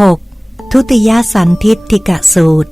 6. ทุติยสันทิฏฐิกะสูตร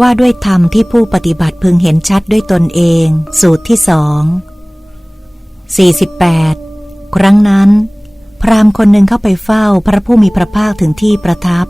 ว่าด้วยธรรมที่ผู้ปฏิบัติพึงเห็นชัดด้วยตนเอง สูตรที่สอง48 ครั้งนั้น พราหมณ์คนหนึ่งเข้าไปเฝ้าพระผู้มีพระภาคถึงที่ประทับ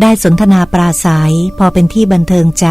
ได้สนทนาปราศัยพอเป็นที่บันเทิงใจ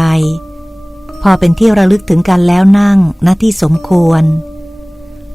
พอเป็นที่ระลึกถึงกันแล้วนั่งณที่สมควร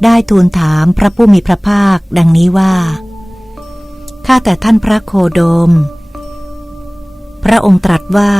ได้ทูลถามพระผู้มีพระภาคดังนี้ว่า ข้าแต่ท่านพระโคโดม พระองค์ตรัสว่า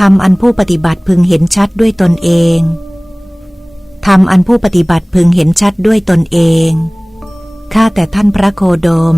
ทำอันผู้ปฏิบัติพึงเห็นชัดด้วยตนเองทำอันผู้ปฏิบัติพึงเห็นชัดด้วยตนเอง ข้าแต่ท่านพระโคโดม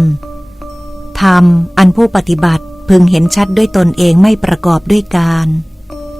ทำอันผู้ปฏิบัติพึงเห็นชัดด้วยตนเองไม่ประกอบด้วยการ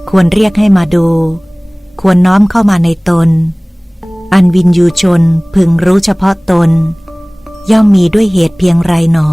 ควรเรียกให้มาดู ควรน้อมเข้ามาในตน อันวินยูชนพึงรู้เฉพาะตน ย่อมมีด้วยเหตุเพียงไรหนอ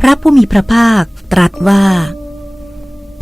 พระผู้มีพระภาคตรัสว่า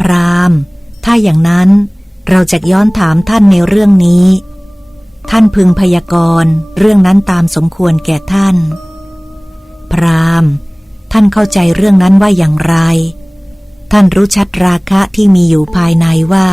พรามถ้าอย่างนั้นเราจะย้อนถามท่านในเรื่องนี้ ท่านพึงพยากรณ์เรื่องนั้นตามสมควรแก่ท่าน พรามท่านเข้าใจเรื่องนั้นว่าอย่างไร ท่านรู้ชัดราคะที่มีอยู่ภายในว่า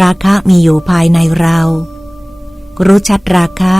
ราคะมีอยู่ภายในเรา รู้ชัดราคะ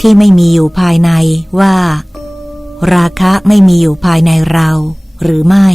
ที่ไม่มีอยู่ภายในว่า ราคะไม่มีอยู่ภายในเรา หรือไม่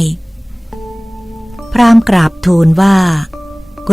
พรามกราบทูลว่า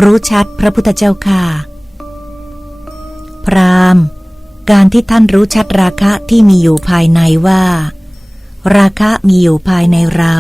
รู้ชัดพระพุทธเจ้าค่ะ พรามการที่ท่านรู้ชัดราคะที่มีอยู่ภายในว่า ราคะมีอยู่ภายในเรา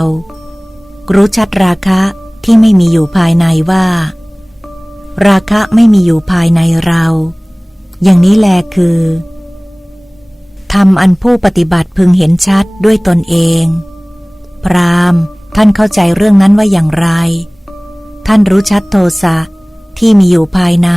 รู้ชัดราคะที่ไม่มีอยู่ภายในว่า ราคะไม่มีอยู่ภายในเรา อย่างนี้แลคือ ทำอันผู้ปฏิบัติพึงเห็นชัดด้วยตนเอง พรามท่านเข้าใจเรื่องนั้นว่าอย่างไร ท่านรู้ชัดโทสะที่มีอยู่ภายใน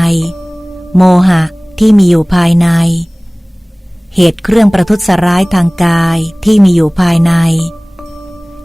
โมหะที่มีอยู่ภายใน เหตุเครื่องประทุษร้ายทางกายที่มีอยู่ภายใน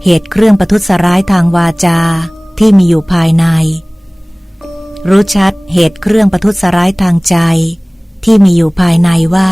เหตุเครื่องประทุษร้ายทางวาจาที่มีอยู่ภายใน รู้ชัดเหตุเครื่องประทุษร้ายทางใจที่มีอยู่ภายในว่า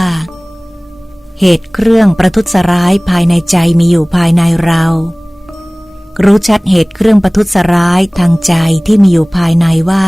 เหตุเครื่องประทุษร้ายภายในใจมีอยู่ภายในเรา รู้ชัดเหตุเครื่องประทุษร้ายทางใจที่มีอยู่ภายในว่า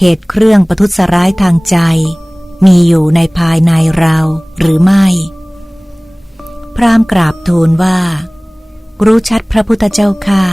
เหตุเครื่องประทุษร้ายทางใจ มีอยู่ในภายในเราหรือไม่ พรามกราบทูลว่า รู้ชัดพระพุทธเจ้าค่ะ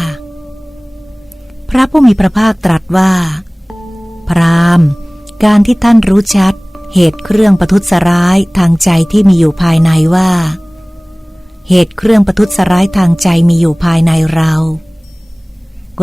พระผู้มีพระภาคตรัสว่า พรามการที่ท่านรู้ชัด เหตุเครื่องประทุษร้ายทางใจที่มีอยู่ภายในว่า เหตุเครื่องประทุษร้ายทางใจมีอยู่ภายในเรา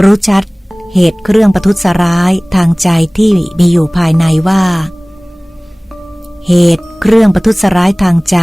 รู้ชัด เหตุเครื่องประทุษร้ายทางใจที่มีอยู่ภายในว่า เหตุเครื่องประทุษร้ายทางใจ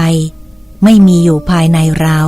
ไม่มีอยู่ภายในเรา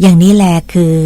อย่างนี้แลคือ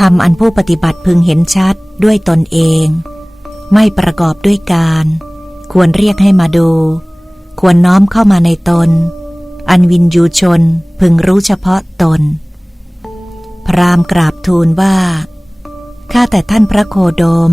ทำอันผู้ปฏิบัติพึงเห็นชัดด้วยตนเอง ไม่ประกอบด้วยการ ควรเรียกให้มาดู ควรน้อมเข้ามาในตน อันวินยูชนพึงรู้เฉพาะตน พรามกราบทูลว่า ข้าแต่ท่านพระโคโดม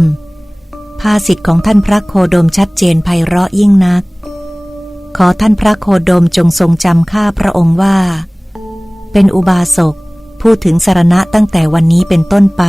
ภาสิทธิ์ของท่านพระโคโดมชัดเจนไพเราะยิ่งนัก ขอท่านพระโคโดมจงทรงจำข้าพระองค์ว่า เป็นอุบาสกพูดถึงสารณะตั้งแต่วันนี้เป็นต้นไป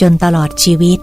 จนตลอดชีวิต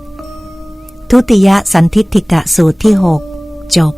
ทุติยสันทิฏฐิกะสูตรที่หก จบ